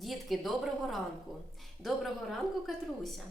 Дітки, доброго ранку! Доброго ранку, Катруся!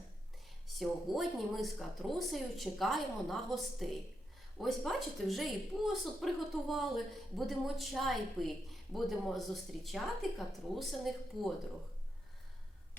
Сьогодні ми з Катрусею чекаємо на гостей. Ось бачите, вже і посуд приготували, будемо чай пити, будемо зустрічати Катрусиних подруг.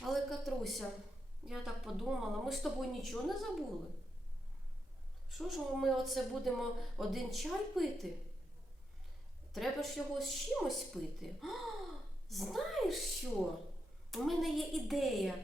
Але Катруся, я так подумала, ми з тобою нічого не забули. Що ж ми оце будемо один чай пити? Треба ж його з чимось пити. А, знаєш що? У мене є ідея.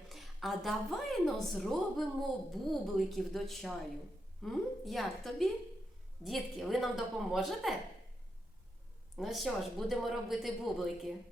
А давай но зробимо бубликів до чаю. М? Як тобі? Дітки, ви нам допоможете? Ну що ж, будемо робити бублики.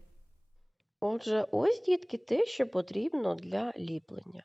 Отже, ось, дітки, те, що потрібно для ліплення.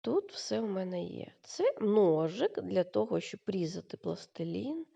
Тут все в мене є. Це ножик для того, щоб різати пластилін,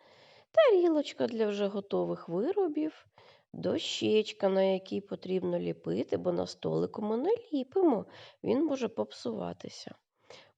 тарілочка для вже готових виробів, дощечка, на якій потрібно ліпити, бо на столику ми не ліпимо, він може попсуватися.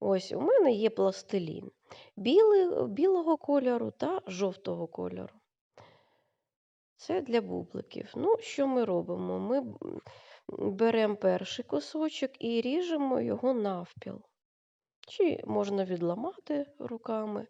Ось у мене є пластилін білий, білого кольору та жовтого кольору. Це для бубликів. Ну, що ми робимо? Ми беремо перший кусочок і ріжемо його навпіл. Чи можна відламати руками.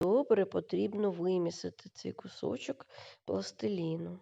Добре потрібно вимісити цей кусочок пластиліну,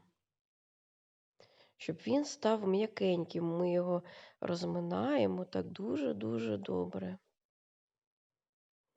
щоб він став м'якеньким. Ми його розминаємо так дуже-дуже добре.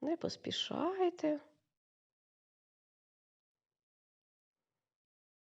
Не поспішайте.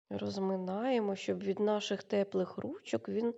Розминаємо, щоб від наших теплих ручок він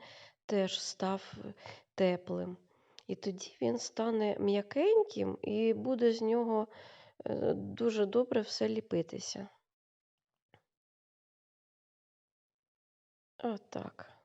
теж став е, теплим. І тоді він стане м'якеньким і буде з нього дуже добре все ліпитися. Отак.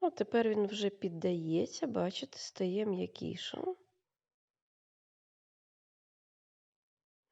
О, тепер він вже піддається, бачите, стає м'якішим.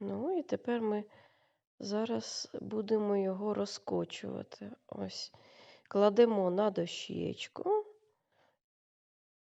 Ну і тепер ми зараз будемо його розкочувати. Ось. Кладемо на дощечку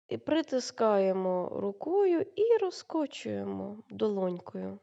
і притискаємо рукою і розкочуємо долонькою.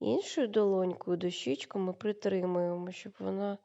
Іншою долонькою дощечку ми притримуємо, щоб вона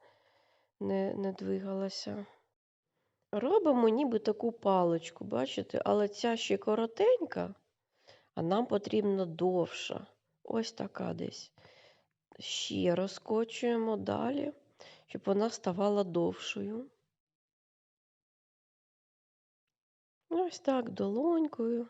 не, не двигалася. Робимо ніби таку паличку, бачите, але ця ще коротенька, а нам потрібна довша. Ось така десь. Ще розкочуємо далі, щоб вона ставала довшою. Ось так долонькою.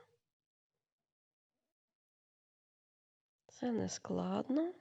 Це не складно.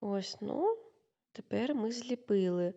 Ось, ну, тепер ми зліпили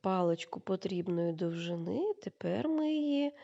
паличку потрібної довжини. Тепер ми її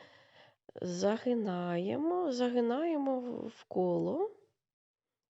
загинаємо, загинаємо в коло,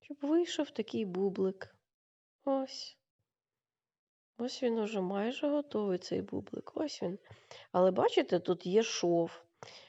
щоб вийшов такий бублик. Ось. Ось він уже майже готовий, цей бублик. Ось він. Але бачите, тут є шов.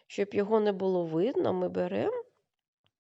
Щоб його не було видно, ми беремо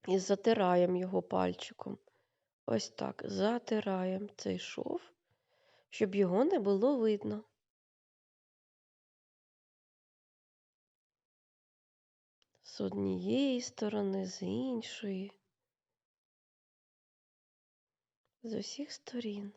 і затираємо його пальчиком. Ось так. Затираємо цей шов, щоб його не було видно. З однієї сторони, з іншої. З усіх сторін.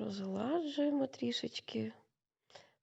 Розгладжуємо трішечки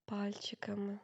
пальчиками.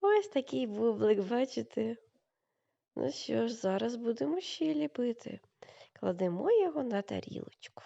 Ось такий бублик, бачите? Ну що ж, зараз будемо ще ліпити. Кладемо його на тарілочку.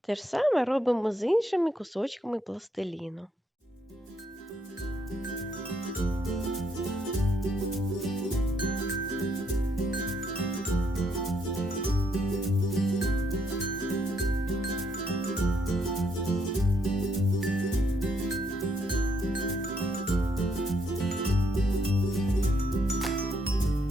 Те ж саме робимо з іншими кусочками пластиліну.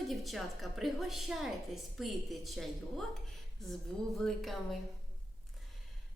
Дівчатка, пригощайтесь пити чайок з бубликами.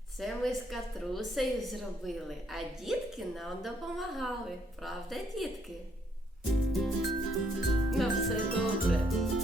Це ми з катрусею зробили, а дітки нам допомагали. Правда, дітки? На все добре.